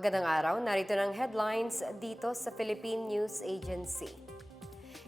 Magandang araw, narito ng headlines dito sa Philippine News Agency.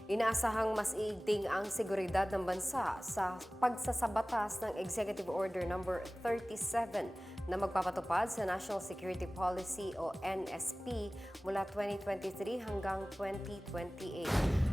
Inaasahang mas iigting ang seguridad ng bansa sa pagsasabatas ng Executive Order No. 37 na magpapatupad sa National Security Policy o NSP mula 2023 hanggang 2028.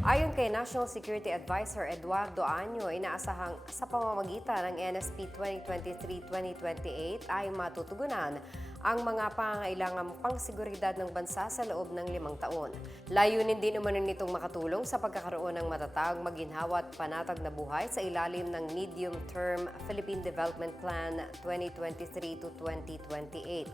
Ayon kay National Security Advisor Eduardo Año, inaasahang sa pamamagitan ng NSP 2023-2028 ay matutugunan ang mga pangangailangang pangseguridad ng bansa sa loob ng limang taon. Layunin din umano nitong makatulong sa pagkakaroon ng matatag, maginhawa at panatag na buhay sa ilalim ng Medium-Term Philippine Development Plan 2023 to 2028.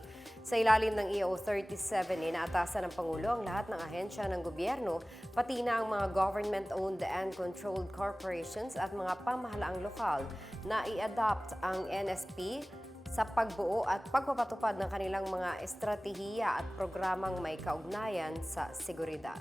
Sa ilalim ng EO 37, inaatasan ng Pangulo ang lahat ng ahensya ng gobyerno, pati na ang mga government-owned and controlled corporations at mga pamahalaang lokal na i-adopt ang NSP sa pagbuo at pagpapatupad ng kanilang mga estratehiya at programang may kaugnayan sa seguridad.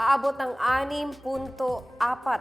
Aabot ng 6.4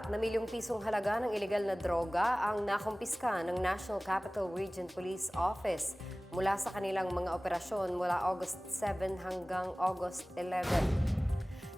na milyong pisong halaga ng ilegal na droga ang nakumpiska ng National Capital Region Police Office mula sa kanilang mga operasyon mula August 7 hanggang August 11.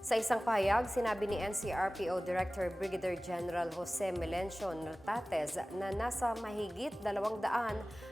Sa isang pahayag, sinabi ni NCRPO Director Brigadier General Jose Melencio Nartates na nasa mahigit 200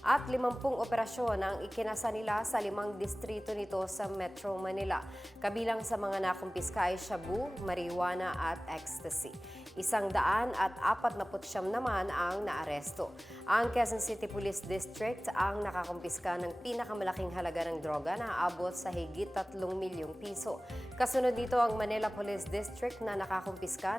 at 50 operasyon ang ikinasa nila sa limang distrito nito sa Metro Manila. Kabilang sa mga nakumpiska ay shabu, marijuana at ecstasy. Isang daan at apat na putsyam naman ang naaresto. Ang Quezon City Police District ang nakakumpiska ng pinakamalaking halaga ng droga na aabot sa higit 3 milyong piso. Kasunod dito ang Manila Police District na nakakumpiska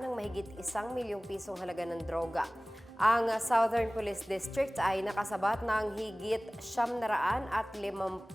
ng mahigit isang milyong pisong halaga ng droga. Ang Southern Police District ay nakasabat ng higit 757,000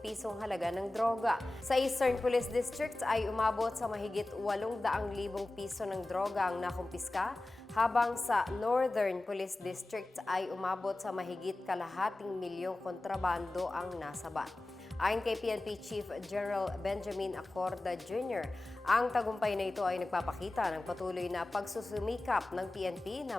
pisong halaga ng droga. Sa Eastern Police District ay umabot sa mahigit 800,000 piso ng droga ang nakumpiska, habang sa Northern Police District ay umabot sa mahigit kalahating milyong kontrabando ang nasabat. Ayon kay PNP Chief General Benjamin Acorda Jr., ang tagumpay na ito ay nagpapakita ng patuloy na pagsusumikap ng PNP na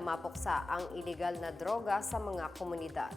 mapuksa ang ilegal na droga sa mga komunidad.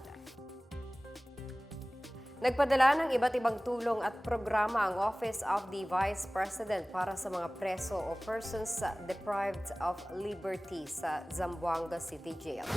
Nagpadala ng iba't ibang tulong at programa ang Office of the Vice President para sa mga preso o persons deprived of liberty sa Zamboanga City Jail.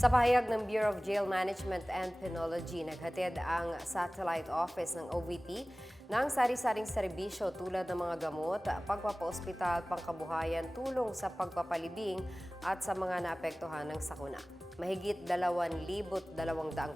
Sa pahayag ng Bureau of Jail Management and Penology, naghatid ang satellite office ng OVP ng sari-saring serbisyo tulad ng mga gamot, pagpapaospital, pangkabuhayan, tulong sa pagpapalibing at sa mga naapektuhan ng sakuna. Mahigit 2,200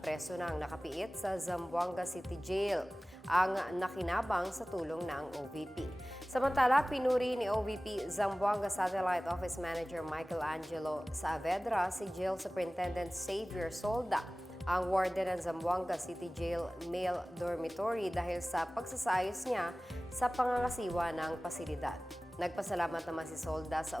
preso na ang nakapiit sa Zamboanga City Jail ang nakinabang sa tulong ng OVP. Samantala, pinuri ni OVP Zamboanga Satellite Office Manager Michael Angelo Saavedra si Jail Superintendent Xavier Solda ang warden ng Zamboanga City Jail Male Dormitory dahil sa pagsasayos niya sa pangangasiwa ng pasilidad. Nagpasalamat naman si Solda sa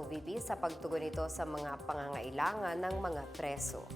OVP sa pagtugon nito sa mga pangangailangan ng mga preso.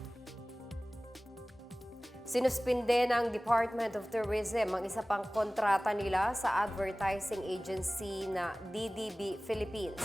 Sinuspinde ng Department of Tourism ang isa pang kontrata nila sa advertising agency na DDB Philippines.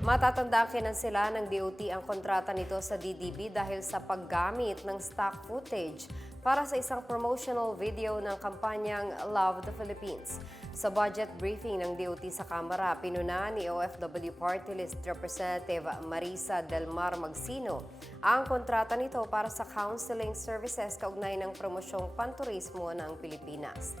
Matatanda sila ng DOT ang kontrata nito sa DDB dahil sa paggamit ng stock footage para sa isang promotional video ng kampanyang Love the Philippines. Sa budget briefing ng DOT sa Kamara, pinuna ni OFW Party List Representative Marisa Del Mar Magsino ang kontrata nito para sa counseling services kaugnay ng promosyong panturismo ng Pilipinas.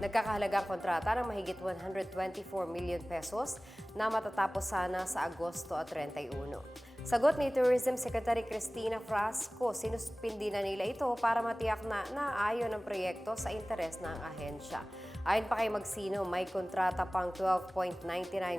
Nagkakahalagang kontrata ng mahigit 124 million pesos na matatapos sana sa Agosto at 31. Sagot ni Tourism Secretary Cristina Frasco, sinuspindi na nila ito para matiyak na naayon ang proyekto sa interes ng ahensya. Ayon pa kay Magsino, may kontrata pang 12.99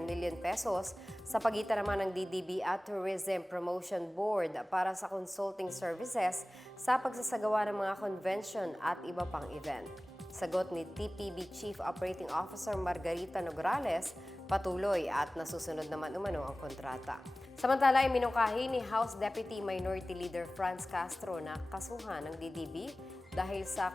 million pesos sa pagitan naman ng DDB at Tourism Promotion Board para sa consulting services sa pagsasagawa ng mga convention at iba pang event. Sagot ni TPB Chief Operating Officer Margarita Nograles, patuloy at nasusunod naman umano ang kontrata. Samantala ay minungkahi ni House Deputy Minority Leader Franz Castro na kasuhan ng DDB dahil sa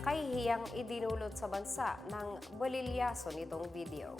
kahihiyang idinulot sa bansa ng bolilyaso nitong video.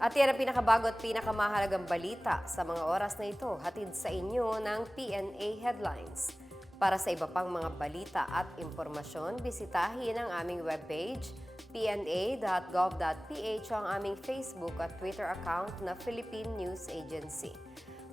At yan ang pinakabago at pinakamahalagang balita sa mga oras na ito, hatid sa inyo ng PNA Headlines. Para sa iba pang mga balita at impormasyon, bisitahin ang aming webpage pna.gov.ph o ang aming Facebook at Twitter account na Philippine News Agency.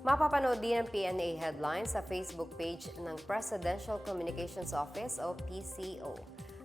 Mapapanood din ang PNA headlines sa Facebook page ng Presidential Communications Office o PCO.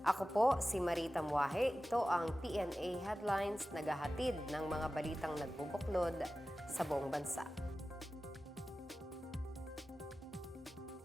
Ako po si Marita Muahe. Ito ang PNA Headlines naghahatid ng mga balitang nagbubuklod sa buong bansa.